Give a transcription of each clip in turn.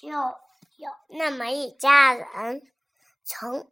就有那么一家人，从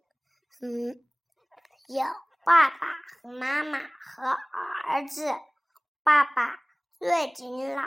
嗯，有爸爸和妈妈和儿子。爸爸最勤劳，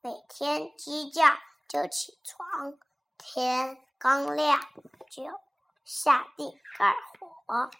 每天鸡叫就起床，天刚亮就下地干活。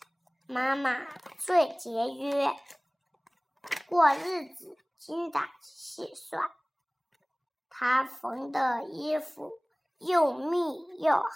妈妈最节约，过日子精打细算。他缝的衣服又密又好。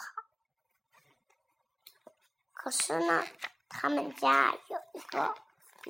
可是呢，他们家有一个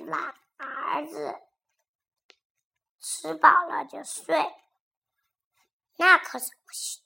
懒儿子，吃饱了就睡，那可是不行。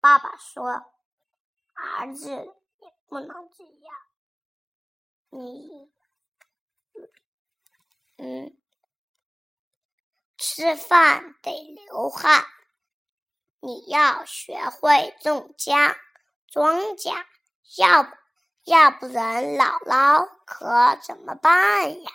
爸爸说：“儿子也不能这样，你，嗯，吃饭得流汗。”你要学会种姜、庄稼，要要不然姥姥可怎么办呀？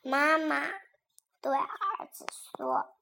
妈妈对儿子说：“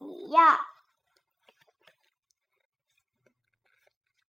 你要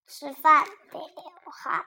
吃饭得流汗，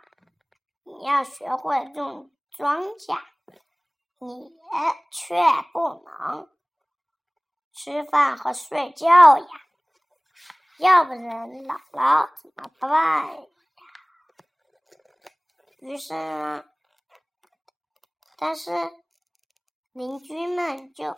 你要学会种庄稼，你却不能吃饭和睡觉呀。”要不然姥姥怎么办呀？于是呢，但是邻居们就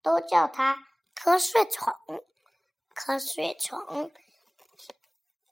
都叫他瞌睡虫。瞌睡虫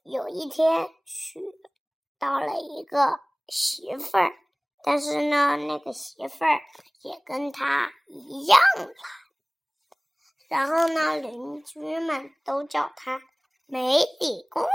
有一天娶到了一个媳妇儿，但是呢，那个媳妇儿也跟他一样懒。然后呢，邻居们都叫他。没底锅，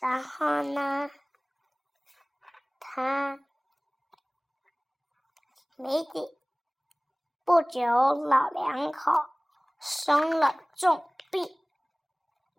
然后呢，他没底。不久，老两口生了重病。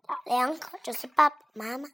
老两口就是爸爸妈妈。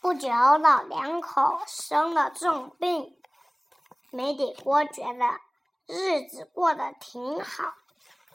不久，老两口生了重病。没底锅觉得。日子过得挺好，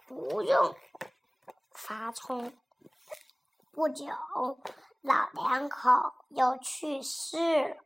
不用发冲。不久，老两口又去世了。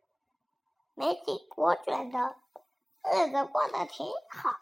没底锅觉得日子过得挺好，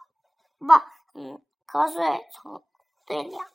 不，嗯，瞌睡虫对两，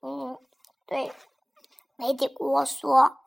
嗯，对，没底锅说：“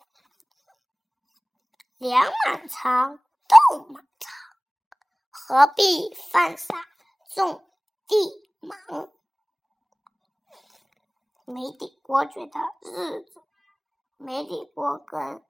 粮满仓，豆满仓，何必犯傻？”种地忙，没底锅觉得日子，没底锅跟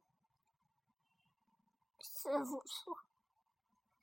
师傅说，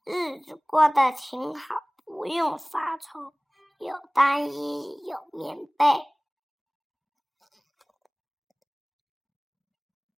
日子过得挺好，不用发愁，有单衣，有棉被，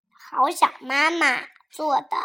好想妈妈做的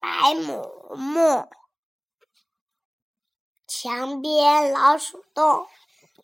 白馍馍。墙边老鼠洞，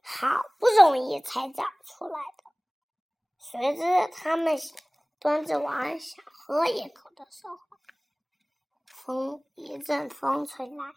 好不容易才长出来的。谁知他们端着碗想喝一口的时候，风一阵风吹来，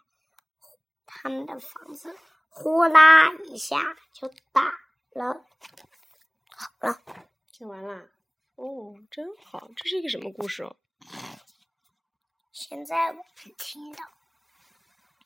他们的房子呼啦一下就倒了。好了，听完了。哦，真好，这是一个什么故事哦？现在我们听到。